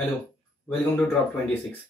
Hello, welcome to Drop 26.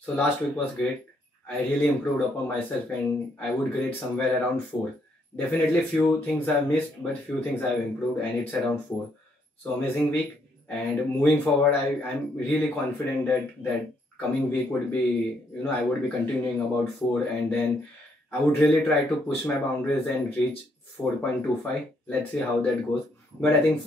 So last week was great. I really improved upon myself and I would grade somewhere around 4. Definitely few things I missed but few things I've improved and it's around 4. So amazing week and moving forward I, I'm really confident that that coming week would be you know I would be continuing about 4 and then I would really try to push my boundaries and reach 4.25. Let's see how that goes. But I think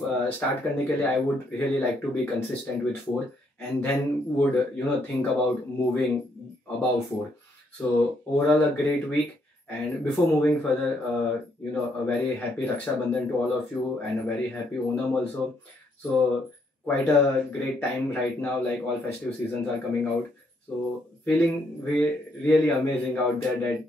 uh, start करने के लिए I would really like to be consistent with 4 and then would you know think about moving above 4 so overall a great week. And before moving further uh, you know a very happy raksha bandhan to all of you and a very happy onam also. So quite a great time right now like all festive seasons are coming out. So feeling really amazing out there that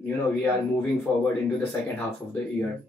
you know we are moving forward into the second half of the year.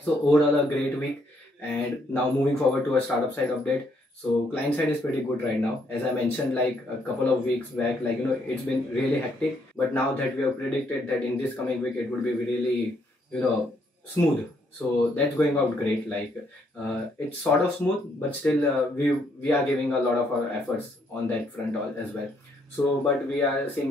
So overall a great week. And now moving forward to a startup side update so client side is pretty good right now. As I mentioned like a couple of weeks back, like you know, it's been really hectic. But now that we have predicted that in this coming week it will be really, you know, smooth. So that's going out great. Like uh, it's sort of smooth, but still uh, we we are giving a lot of our efforts on that front as well. So but we are seeing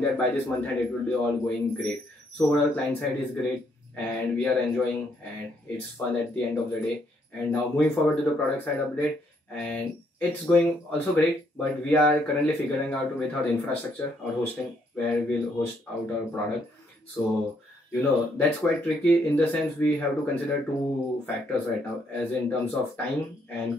that by this month end it will be all going great. So overall client side is great and we are enjoying and it's fun at the end of the day. And now moving forward to the product side update and it's going also great but we are currently figuring out with our infrastructure our hosting where we'll host out our product. So you know that's quite tricky in the sense we have to consider two factors right now as in terms of time and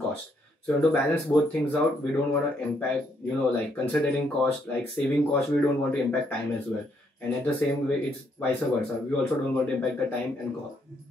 cost. So to balance both things out we don't want to impact you know like considering cost like saving cost we don't want to impact time as well. And at the same way it's vice versa. We also don't want to impact the time and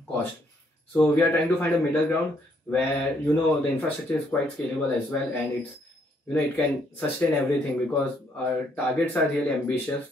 cost. So we are trying to find a middle ground where you know the infrastructure is quite scalable as well and it's you know it can sustain everything because our targets are really ambitious.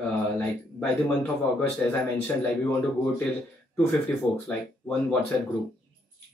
Uh, like by the month of august as i mentioned like we want to go till 250 folks like one whatsapp group.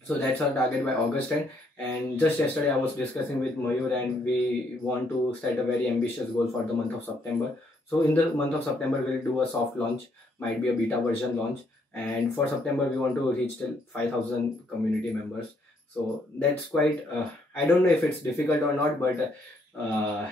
So that's our target by august end. And just yesterday i was discussing with mayur and we want to set a very ambitious goal for the month of september. So in the month of september we'll do a soft launch might be a beta version launch. And for september we want to reach till 5000 community members so that's quite uh, i don't know if it's difficult or not but uh,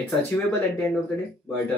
it's achievable at the end of the day but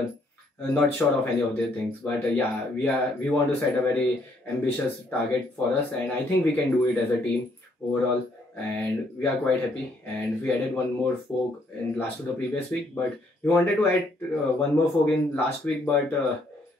uh, not sure of any of the things. But uh, yeah we are we want to set a very ambitious target for us and i think we can do it as a team overall and we are quite happy. And we added one more folk in last to the previous week but we wanted to add uh, one more folk in last week but uh,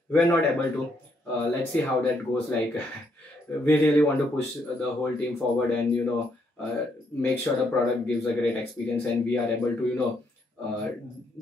we are not able to. Let's see how that goes like we really want to push the whole team forward and you know uh, make sure the product gives a great experience and we are able to you know uh,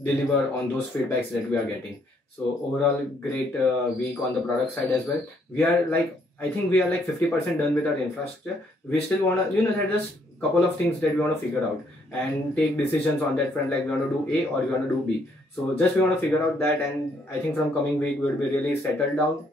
deliver on those feedbacks that we are getting. So overall great uh, week on the product side as well. We are like i think we are like 50% done with our infrastructure. We still want to you know there's just couple of things that we want to figure out and take decisions on that front like we want to do a or we want to do b. So just we want to figure out that and i think from coming week we'll be really settled down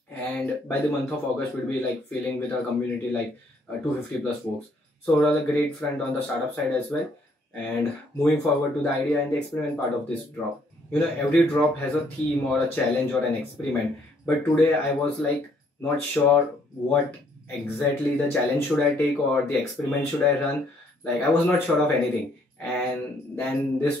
and by the month of august we'll be like filling with our community like uh, 250 plus folks. So overall a great front on the startup side as well. And moving forward to the idea and the experiment part of this drop. You know every drop has a theme or a challenge or an experiment. But today i was like not sure what exactly the challenge should i take or the experiment should i run. Like i was not sure of anything. And then this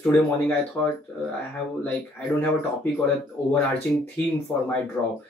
today morning i thought uh, i have like i don't have a topic or an overarching theme for my drop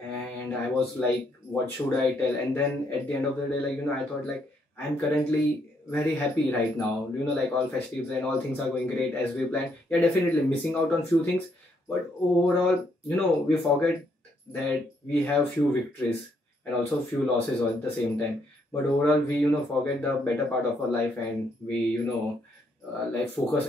and i was like what should i tell? And then at the end of the day like you know i thought like i'm currently very happy right now. You know like all festives and all things are going great as we planned. Yeah definitely missing out on few things. But overall you know we forget that we have few victories and also few losses at the same time. But overall we you know forget the better part of our life and we you know uh, like focus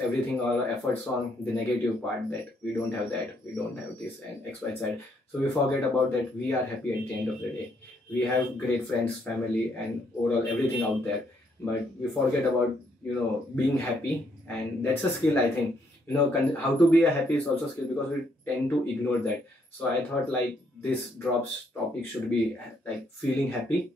everything our efforts on the negative part that we don't have that we don't have this and x y z. So we forget about that we are happy at the end of the day. We have great friends family and overall everything out there. But we forget about you know being happy. And that's a skill i think. You know how to be a happy is also a skill because we tend to ignore that. So i thought like this drops topic should be like feeling happy.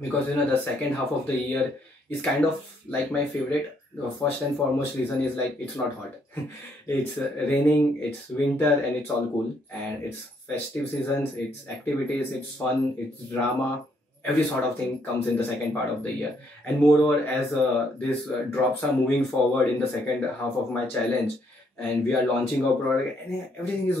Because you know the second half of the year is kind of like my favorite the first and foremost reason is like it's not hot. It's uh, raining it's winter and it's all cool. And it's festive seasons it's activities it's fun it's drama. Every sort of thing comes in the second part of the year. And moreover as uh, these uh, drops are moving forward in the second half of my challenge and we are launching our product and everything is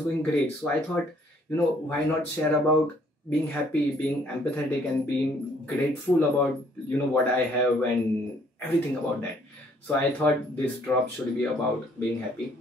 going great. So i thought you know why not share about being happy being empathetic and being grateful about you know what i have and everything about that so i thought this drop should be about being happy.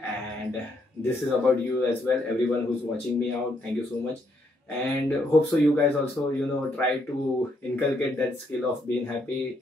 And this is about you as well everyone who's watching me out. Thank you so much. And hope so you guys also you know try to inculcate that skill of being happy.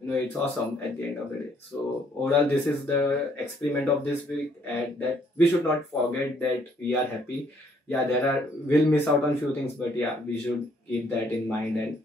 You know it's awesome at the end of the day. So overall this is the experiment of this week and that we should not forget that we are happy. Yeah there are we'll miss out on few things but yeah we should keep that in mind and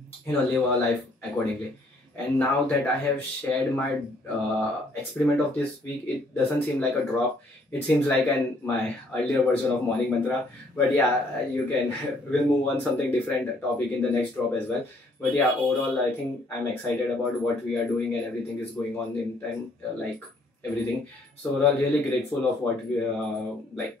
you know live our life accordingly and now that i have shared my uh, experiment of this week it doesn't seem like a drop. It seems like an my earlier version of morning mantra. But yeah you can we'll move on something different topic in the next drop as well. But yeah overall i think i'm excited about what we are doing and everything is going on in time uh, like everything. So overall really grateful of what we uh, like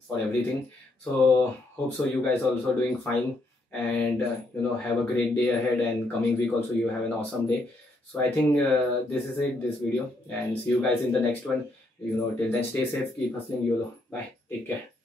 for everything. So hope so you guys also doing fine and uh, you know have a great day ahead and coming week also you have an awesome day. So i think uh, this is it this video and see you guys in the next one. You know till then stay safe keep hustling yolo. Bye. Take care